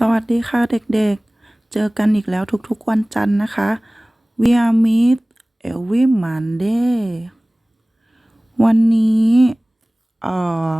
สวัสดีค่ะเด็กๆ เจอกันอีกแล้วทุกๆวันจันทร์นะคะ We are meet every Monday วันนี้เอ่อ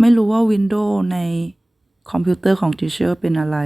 ไม่รู้ว่า Windows ในคอมพิวเตอร์ของ Teacher เป็นอะไร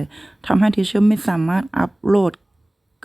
ทำให้ Teacher ไม่สามารถอัปโหลด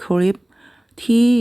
คลิปที่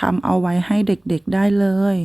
ทำเอาไว้ให้เด็กๆได้เลย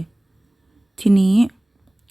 ทีนี้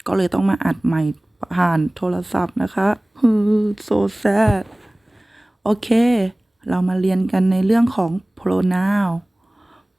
ก็เลยต้องมาอัดใหม่ ผ่านโทรศัพท์นะคะฮือ so sad โอเค เรามาเรียนกันในเรื่องของ pronoun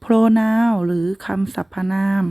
pronoun หรือคำสรรพนาม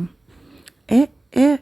เอ๊ะ เอ๊ะ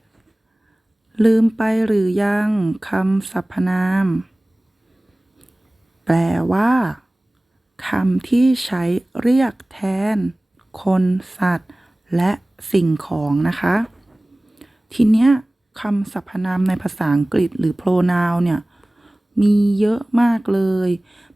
ลืมไปหรือยังคำสรรพนาม แปลว่าคำที่ใช้เรียกแทน คนสัตว์ และสิ่งของนะคะ ทีเนี้ย คำสรรพนามในภาษาอังกฤษหรือ pronoun เนี่ย มีเยอะมากเลย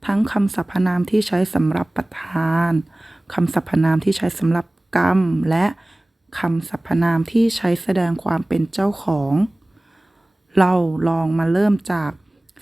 ทั้งคำสรรพนามที่ใช้สำหรับประธานคำสรรพนามที่ใช้สำหรับกรรม และคำสรรพนามที่ใช้แสดงความเป็นเจ้าของ เราลองมาเริ่มจาก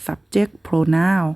subject pronoun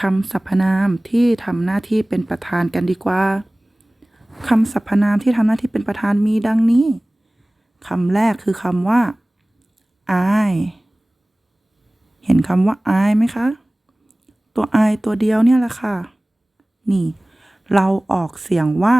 คำสรรพนามที่ทำหน้าที่เป็นประธานกันดีกว่าคำสรรพนามที่ทำหน้าที่เป็นประธานมีดังนี้คำแรกคือคำว่า เห็นคำว่า I ไหมคะ ตัว I ตัวเดียวเนี่ยแหละค่ะ นี่ เราออกเสียงว่า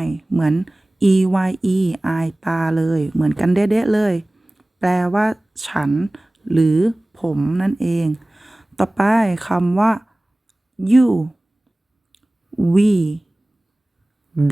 I เหมือน E Y E I ตาเลย เหมือนกันเด๊ะเลย แปลว่า ฉัน หรือผมนั่นเอง ต่อไปคำว่า you we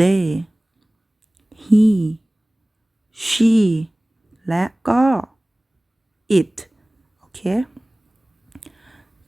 they he she และก็ it โอเค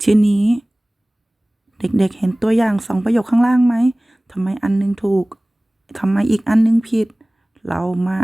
ทีนี้ เด็กๆเห็นตัวอย่างสองประโยคข้างล่างไหมทำไมอันนึงถูกทำไมอีกอันนึงผิด เรามา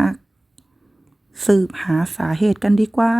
สืบหาสาเหตุกันดีกว่า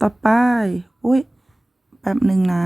ต่อไป อุ้ยแป๊บหนึ่งนะ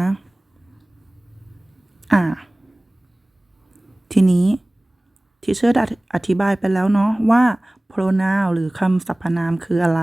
อ่า ทีนี้ที่เชิดอธิบายไปแล้วเนาะว่า pronoun หรือคำสรรพนามคืออะไร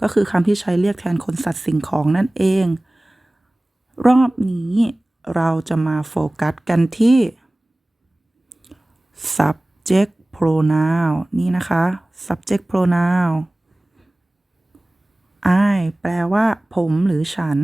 ก็คือคำที่ใช้เรียกแทนคนสัตว์สิ่งของนั่นเอง รอบนี้เราจะมาโฟกัสกันที่ subject pronoun นี่นะคะ subject pronoun I แปลว่า ผมหรือฉัน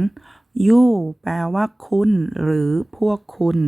you แปลว่าคุณ หรือพวกคุณ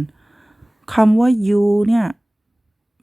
คำว่า you เนี่ย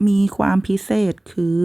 มีความพิเศษคือ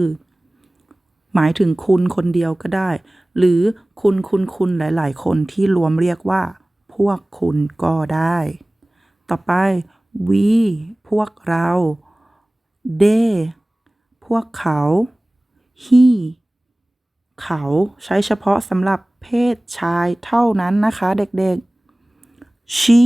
หมายถึงคุณคนเดียวก็ได้ หรือคุณคุณคุณหลาย ๆ คนที่รวมเรียกว่า พวกคุณก็ได้ ต่อไป we พวกเรา they พวกเขา he เขาใช้เฉพาะสำหรับเพศชายเท่านั้นนะคะ เด็กๆ she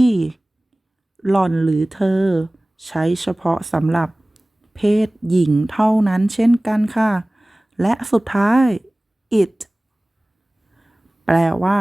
หล่อนหรือเธอ ใช้เฉพาะสำหรับเพศหญิงเท่านั้นเช่นกันค่ะ และสุดท้าย it แปลว่า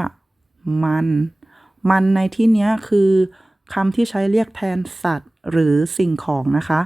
มัน มันในที่นี้คือคำที่ใช้เรียกแทนสัตว์ หรือสิ่งของนะคะ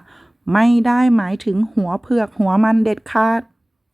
ไม่ได้หมายถึงหัวเผือกหัวมันเด็ดขาด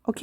โอเค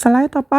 สไลด์ต่อไป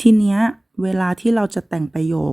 ทีเนี้ย เวลาที่เราจะแต่งประโยค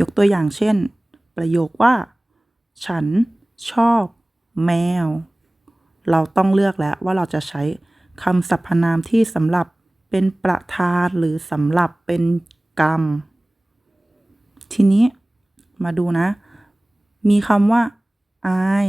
ยกตัวอย่างเช่น ประโยคว่า ฉันชอบ แมว เราต้องเลือกแล้วว่าเราจะใช้คำสรรพนามที่สำหรับเป็นประธานหรือสำหรับเป็นกรรม ทีนี้มาดูนะ มีคำว่า I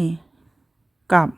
กับ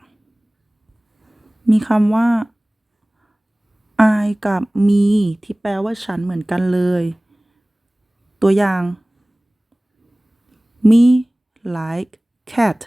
มีคำว่า I กับ me ที่แปลว่าฉันเหมือนกันเลย ตัวอย่าง me like cat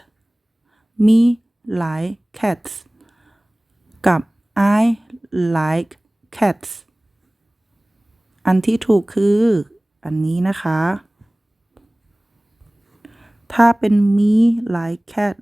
me like cats กับ I like cats อันที่ถูกคืออันนี้นะคะ ถ้าเป็น me like cat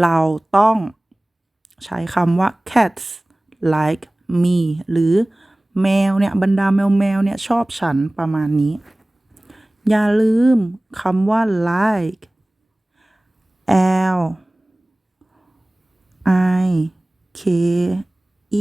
เราต้องใช้คำว่า cats like me หรือแมวเนี่ย บรรดาแมวแมวเนี่ย ชอบฉันประมาณนี้ อย่าลืมคำว่า like L I K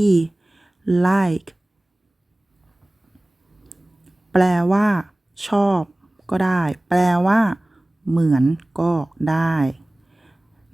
E like แปลว่า ชอบ ก็ได้ แปลว่า เหมือนก็ได้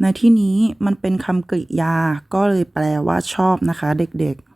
ในที่นี้มันเป็นคำกริยา ก็เลยแปลว่า ชอบนะคะ เด็กๆ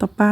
ต่อไป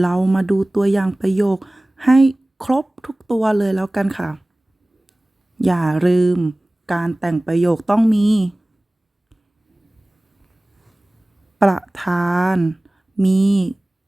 เรามาดูตัวอย่างประโยคให้ครบทุกตัวเลยแล้วกันค่ะ อย่าลืม การแต่งประโยคต้องมี ประธาน มี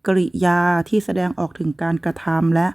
กริยาที่แสดงออกถึงการกระทำและ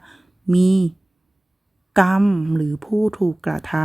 มีกรรมหรือผู้ถูกกระท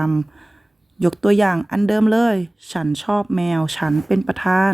ำยกตัวอย่างอันเดิมเลย ฉันชอบแมว ฉันเป็นประธาน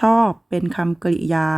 ชอบเป็นคำกริยา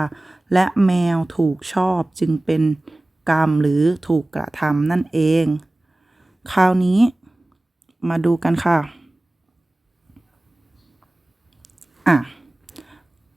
และแมวถูกชอบจึงเป็นกรรมหรือถูกกระทำนั่นเอง คราวนี้มาดูกันค่ะ อะ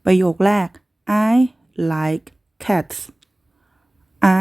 ประโยคแรก I like cats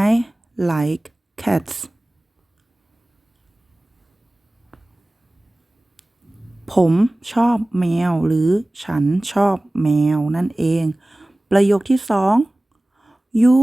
I like cats ผมชอบแมวหรือฉันชอบแมวนั่นเอง ประโยคที่สอง you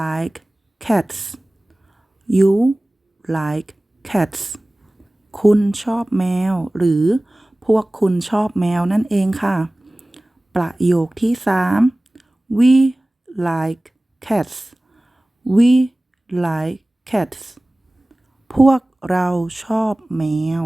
like cats you like cats คุณชอบแมวหรือ พวกคุณชอบแมวนั่นเองค่ะ ประโยคที่สาม we like cats we like cats พวกเราชอบแมว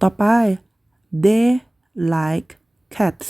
ต่อไป they like cats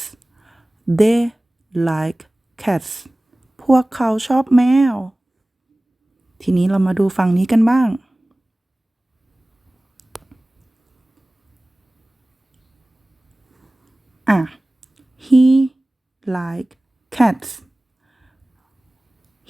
they like cats พวกเขาชอบแมว ทีนี้เรามาดูฝั่งนี้กันบ้าง อะ he like cats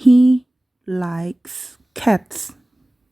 he likes cats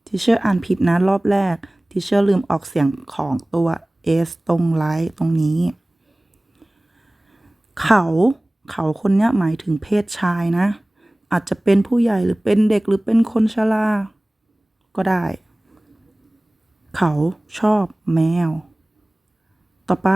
ทิเชอร์อ่านผิดนะ รอบแรกทิเชอร์ลืมออกเสียงของตัว s ตรงไลท์ตรงนี้ เขาเขาคนเนี้ยหมายถึงเพศชายนะ อาจจะเป็นผู้ใหญ่หรือเป็นเด็กหรือเป็นคนชราก็ได้ เขาชอบแมว ต่อไป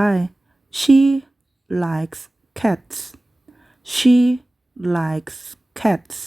she likes cats she likes cats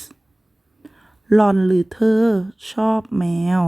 หล่อนหรือเธอชอบแมว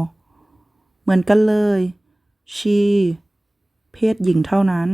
เหมือนกันเลย she เพศหญิงเท่านั้น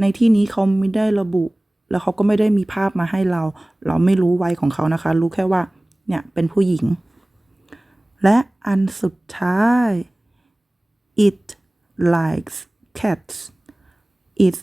ในที่นี้เขาไม่ได้ระบุ แล้วเขาก็ไม่ได้มีภาพมาให้เรา เราไม่รู้วัยของเขานะคะ รู้แค่ว่า เนี่ย เป็นผู้หญิง และอันสุดท้าย it likes cats it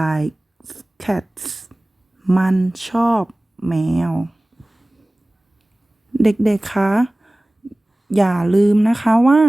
like cats มันชอบแมว เด็กๆ คะ อย่าลืมนะคะว่า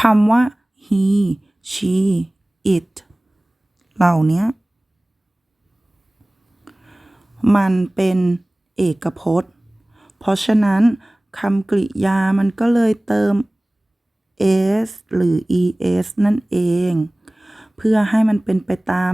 คำว่า he she it เหล่านี้มันเป็นเอกพจน์ เพราะฉะนั้นคำกริยามันก็เลยเติม s หรือ es นั่นเอง เพื่อให้มันเป็นไปตาม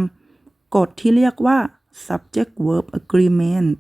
กฎที่เรียกว่า subject verb agreement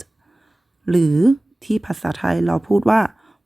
หรือที่ภาษาไทยเราพูดว่า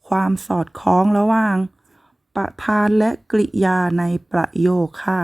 ความสอดคล้องระหว่าง ประธานและกริยาในประโยคค่ะ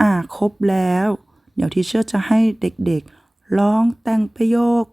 อ่าครบแล้ว เดี๋ยวที่เชื่อจะให้เด็กๆ ลองแต่งประโยค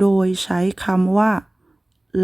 โดยใช้คำว่า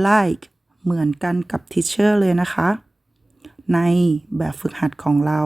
like เหมือนกันกับทิเชอร์เลยนะคะ ในแบบฝึกหัดของเรา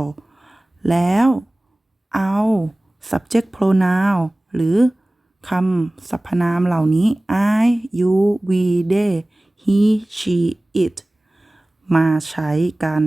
แล้วเอา subject pronoun หรือคำสรรพนามเหล่านี้ I you we they he she it มาใช้กัน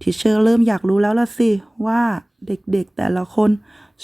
ทิเชอร์เริ่มอยากรู้แล้วล่ะสิ ว่าเด็กๆแต่ละคน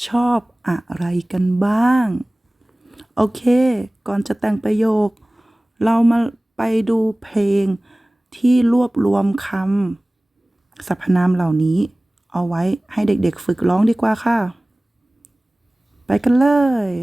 ชอบอะไรกันบ้าง โอเค ก่อนจะแต่งประโยค เรามาไปดูเพลงที่รวบรวมคำสรรพนามเหล่านี้ เอาไว้ให้เด็กๆฝึกร้องดีกว่าค่ะ ไปกันเลย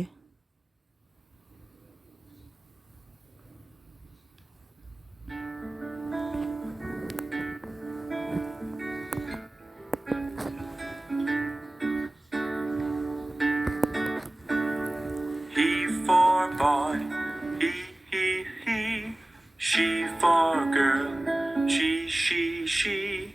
He for boy, he, he, he. She for girl, she, she, she.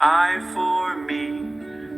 I for me,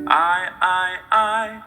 I, I, I.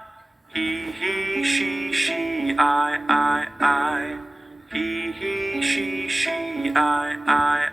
he, he, she, she, I, I, I. He, he, she, she, I, I, I.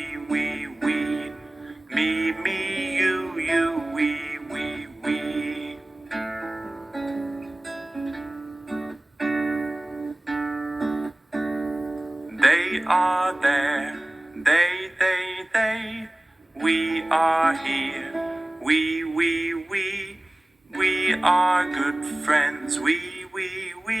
We are good friends, we, we, we.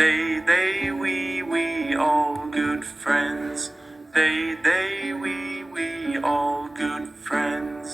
They, they, we, we, all good friends. They, they, we, we, all good friends.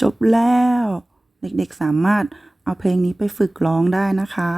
จบแล้ว เด็กๆสามารถเอาเพลงนี้ไปฝึกร้องได้นะคะ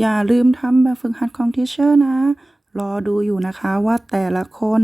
อย่าลืมทำแบบฝึกหัดของทีเชอร์นะ รอดูอยู่นะคะว่าแต่ละคน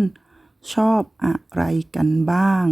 ชอบอะไรกันบ้าง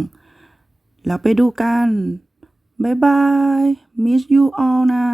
แล้วไปดูกัน บ๊ายบาย miss you all นะ